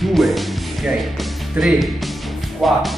due, ok, tre, quattro,